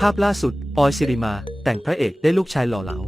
ภาพล่าสุด ออยซิริมา แต่งพระเอกได้ลูกชายหล่อเหลา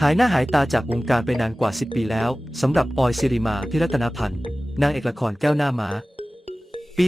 หายหน้าหายตาจากวงการไปนานกว่า 10 ปีแล้วสำหรับออยซิริมาพิรัตนพันธ์นางเอกละครแก้วหน้าม้า ปี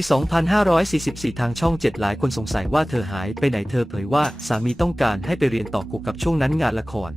2544 ทางช่อง 7 หลายคนสงสัยว่าเธอหายไปไหนเธอเผยว่าสามีต้องการให้ไปเรียนต่อกูกับช่วงนั้นงานละคร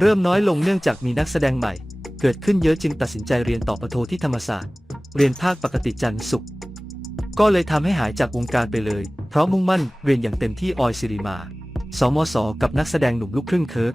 เริ่มน้อยลงเนื่องจากมีนักแสดงใหม่ เกิดขึ้นเยอะจึงตัดสินใจเรียนต่อปโทที่ธรรมศาสตร์ เรียนภาคปกติจันทร์ศุกร์ ก็เลยทำให้หายจากวงการไปเลย เพราะมุ่งมั่นเรียนอย่างเต็มที่ออยซิริมา สมศกับนักแสดงหนุ่มลูกครึ่งเคิร์ก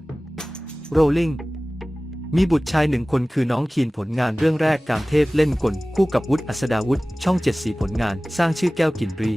โรลลิงมีบุตรชายหนึ่งคนคือน้องคีนผลงานเรื่องแรกการเทพเล่นกลคู่กับวุฒิอัสดาวุฒิช่องเจ็ดสีผลงานสร้างชื่อแก้วกินรี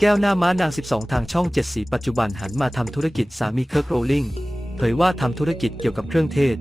แก้วหน้าม้านาง 12 ทางช่อง7สีปัจจุบันหันมาทำธุรกิจสามีเคิร์กโรลลิงเผยว่าทำธุรกิจเกี่ยวกับเครื่องเทศ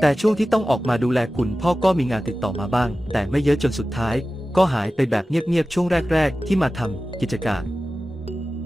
แต่ช่วงที่ต้องออกมาดูแลคุณพ่อก็มีงานติดต่อมาบ้าง แต่ไม่เยอะจนสุดท้าย ก็หายไปแบบเงียบๆช่วงแรก ๆ ที่มาทำกิจการ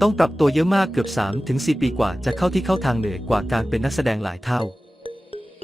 ต้องปรับตัวเยอะมากเกือบ 3-4 ปีกว่าจะเข้าที่เข้าทางเหนื่อยกว่าการเป็นนักแสดงหลายเท่า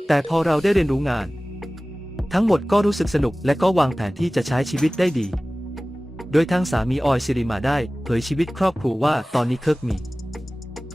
แต่พอเราได้เรียนรู้งาน ทั้งหมดก็รู้สึกสนุกและก็วางแผนที่จะใช้ชีวิตได้ดี โดยทางสามีออยซิริมาได้ เผยชีวิตครอบครัวว่าตอนนี้เคิร์กมี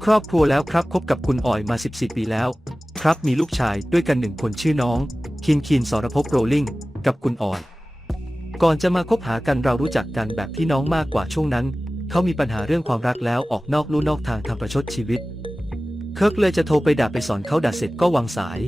ครอบครัวแล้วครับคบกับคุณออยมา 14 ปีแล้ว ครับมีลูกชายด้วยกันหนึ่งคนชื่อน้อง คินคินสรภพโรลลิงกับคุณออย ก่อนจะมาคบหากันเรารู้จักกันแบบพี่น้องมากกว่าช่วงนั้น เขามีปัญหาเรื่องความรักแล้วออกนอกลู่นอกทางทำประชดชีวิต เคิร์กเลยจะโทรไปด่าไปสอนเขาด่าเสร็จก็วางสาย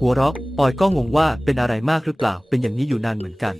หัวเราะออยก็งงว่าเป็นอะไรมากหรือเปล่าเป็นอย่างนี้อยู่นานเหมือนกัน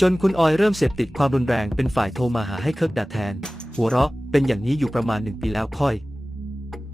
จนคุณออยเริ่มเสพติดความรุนแรงเป็นฝ่ายโทรมาหาให้เคิร์กด่าแทน หัวเราะเป็นอย่างนี้อยู่ประมาณหนึ่งปีแล้วค่อย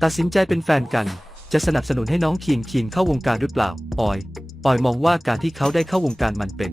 ตัดสินใจเป็นแฟนกัน จะสนับสนุนให้น้องคีนคีนเข้าวงการหรือเปล่าออยออยมองว่าการที่เขาได้เข้าวงการมันเป็น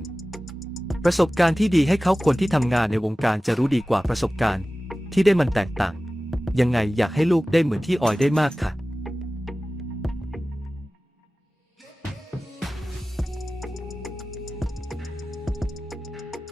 ประสบการณ์ที่ดีให้เขาคนที่ทำงานในวงการจะรู้ดีกว่าประสบการณ์ ที่ได้มันแตกต่าง ยังไงอยากให้ลูกได้เหมือนที่ออยได้มากค่ะ